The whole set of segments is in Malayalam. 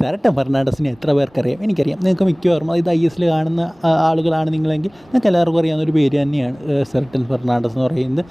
സെറട്ടൻ ഫെർണാണ്ടസിനെ എത്ര പേർക്കറിയാം? എനിക്കറിയാം. നിങ്ങൾക്ക് മിക്കവാറും ഇത് ഐ എസിൽ കാണുന്ന ആളുകളാണ് നിങ്ങളെങ്കിൽ നിങ്ങൾക്ക് എല്ലാവർക്കും അറിയാവുന്ന ഒരു പേര് തന്നെയാണ് സെർട്ടൻ ഫെർണാണ്ടസ് എന്ന് പറയുന്നത്.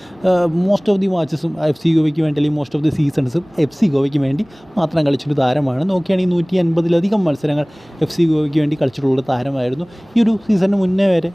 മോസ്റ്റ് ഓഫ് ദി മാച്ചസും എഫ് സി ഗോവയ്ക്ക് വേണ്ടി അല്ലെങ്കിൽ മോസ്റ്റ് ഓഫ് ദി സീസൺസും എഫ് സി ഗോവയ്ക്ക് വേണ്ടി മാത്രം കളിച്ചൊരു താരമാണ്. നോക്കുകയാണെങ്കിൽ നൂറ്റി അൻപതിലധികം മത്സരങ്ങൾ എഫ് സി ഗോവയ്ക്ക് വേണ്ടി കളിച്ചിട്ടുള്ള താരമായിരുന്നു. ഈ ഒരു സീസണിന് മുന്നേ വരെ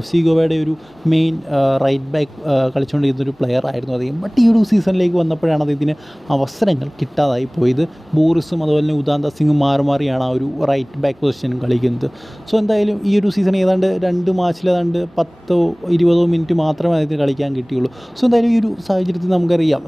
എഫ് സി ഗോവയുടെ ഒരു മെയിൻ റൈറ്റ് ബാക്ക് കളിച്ചുകൊണ്ടിരുന്ന ഒരു പ്ലെയർ ആയിരുന്നു അദ്ദേഹം. ബട്ട് ഈ ഒരു സീസണിലേക്ക് വന്നപ്പോഴാണ് അദ്ദേഹത്തിന് അവസരങ്ങൾ കിട്ടാതായി പോയത്. ബോറിസും അതുപോലെ തന്നെ ഉദാന്ത സിംഗും മാറി മാറിയാണ് ആ ഒരു റൈറ്റ് ബാക്ക് പൊസിഷൻ കളിക്കുന്നത്. സോ എന്തായാലും ഈ ഒരു സീസൺ ഏതാണ്ട് രണ്ട് മാച്ചിൽ ഏതാണ്ട് പത്തോ ഇരുപതോ മിനിറ്റ് മാത്രമേ അദ്ദേഹത്തിന് കളിക്കാൻ കിട്ടിയുള്ളൂ. സോ എന്തായാലും ഈ ഒരു സാഹചര്യത്തിൽ നമുക്കറിയാം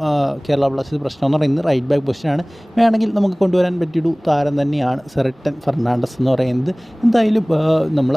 കേരള ബ്ലാസ്റ്റേഴ്സ് പ്രശ്നം എന്ന് പറയുന്നത് റൈറ്റ് ബാക്ക് പൊസിഷനാണ് വേണമെങ്കിൽ നമുക്ക് കൊണ്ടുവരാൻ പറ്റിയൊരു താരം തന്നെയാണ് സെറട്ടൻ ഫെർണാണ്ടസ് എന്ന് പറയുന്നത്. എന്തായാലും നമ്മൾ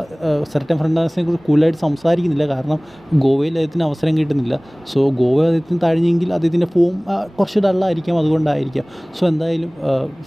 സെറട്ടൻ ഫെർണാണ്ടസിനെ കുറിച്ച് കൂടുതലായിട്ട് സംസാരിക്കുന്നില്ല. കാരണം ഗോവയിൽ അദ്ദേഹത്തിന് അവസരം കിട്ടുന്നില്ല. സോ ഗോവ അദ്ദേഹത്തിന് താഴ്ന്നെങ്കിൽ അദ്ദേഹത്തിന്റെ ഫോം കുറച്ച് ഡള്ളായിരിക്കാം അതുകൊണ്ടായിരിക്കാം. സോ എന്തായാലും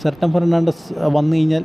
സെർട്ടൻ ഫെർണാണ്ടസ് വന്നു കഴിഞ്ഞാൽ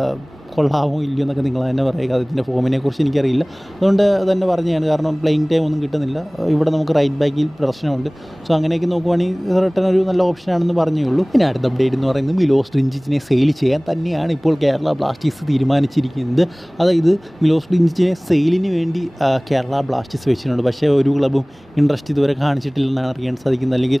കൊള്ളാമോ ഇല്ലയോ എന്നൊക്കെ നിങ്ങൾ തന്നെ പറയുക. അതിന്റെ ഫോമിനെ കുറിച്ച് എനിക്കറിയില്ല. അതുകൊണ്ട് തന്നെ പറഞ്ഞതാണ്. കാരണം പ്ലെയിങ് ടൈം ഒന്നും കിട്ടുന്നില്ല. ഇവിടെ നമുക്ക് റൈറ്റ് ബാക്കിൽ പ്രശ്നമുണ്ട്. സോ അങ്ങനെയൊക്കെ നോക്കുവാണെങ്കിൽ റിട്ടേൺ ഒരു നല്ല ഓപ്ഷനാണെന്ന് പറഞ്ഞേ ഉള്ളൂ. പിന്നെ അടുത്ത അപ്ഡേറ്റ് എന്ന് പറയുന്നത് മിലോസ് ഡ്രിഞ്ചിച്ചിനെ സെയിൽ ചെയ്യാൻ തന്നെയാണ് ഇപ്പോൾ കേരള ബ്ലാസ്റ്റേഴ്സ് തീരുമാനിച്ചിരിക്കുന്നത്. അതായത് മിലോസ് ഡ്രിഞ്ചിച്ചിനെ സെയിലിന് വേണ്ടി കേരള ബ്ലാസ്റ്റേഴ്സ് വെച്ചിട്ടുണ്ട്. പക്ഷേ ഒരു ക്ലബ്ബും ഇൻട്രസ്റ്റ് ഇതുവരെ കാണിച്ചിട്ടില്ലെന്നാണ് അറിയാൻ സാധിക്കുന്നത്. അല്ലെങ്കിൽ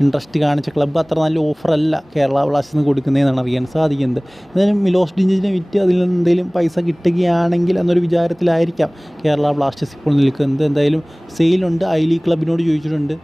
ഇൻട്രസ്റ്റ് കാണിച്ച ക്ലബ്ബ് അത്ര നല്ല ഓഫറല്ല കേരള ബ്ലാസ്റ്റേഴ്സിന് കൊടുക്കുന്നതെന്നാണ് അറിയാൻ സാധിക്കുന്നത്. എന്തായാലും മിലോസ് ഡിഞ്ചിനെ വിറ്റ് അതിൽ എന്തെങ്കിലും പൈസ കിട്ടുകയാണെങ്കിൽ എന്നൊരു വിചാരത്തിലായിരിക്കാം. കേരള ബ്ലാസ്റ്റേഴ്സ് ഇപ്പോൾ നിൽക്കുന്നത്. എന്തായാലും സെയിലുണ്ട് ഐ ലീഗ് ക്ലബിനോട് ചോദിച്ചിട്ടുണ്ട്.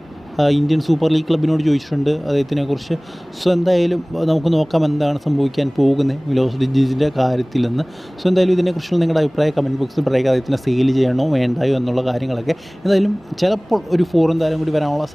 ഇന്ത്യൻ സൂപ്പർ ലീഗ് ക്ലബിനോട് ചോദിച്ചിട്ടുണ്ട് അദ്ദേഹത്തിനെക്കുറിച്ച് സോ എന്തായാലും നമുക്ക് നോക്കാം എന്താണ് സംഭവിക്കാൻ പോകുന്നത് മിലോസ് കാര്യത്തിൽ നിന്ന്. സോ എന്തായാലും ഇതിനെക്കുറിച്ചുള്ള നിങ്ങളുടെ അഭിപ്രായം കമന്റ് ബോക്സിൽ പറയുക. അദ്ദേഹത്തിനെ സെയിൽ ചെയ്യണോ വേണ്ടായോ എന്നുള്ള കാര്യങ്ങളൊക്കെ. എന്തായാലും ചിലപ്പോൾ ഒരു ഫോറിൻ താരം കൂടി വരാനുള്ള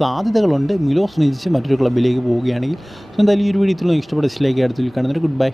സാധ്യതകളുണ്ട്. മിലോസ് ഡിജിച്ച് മറ്റൊരു ക്ലബിലേക്ക് പോവുകയാണെങ്കിൽ. സോ എന്തായാലും ഈ ഒരു വീഡിയോ ഇഷ്ടപ്പെട്ട ഇഷ്ടലേക്ക് അടുത്തിൽ കാണുന്നൊരു ഗുഡ് ബൈ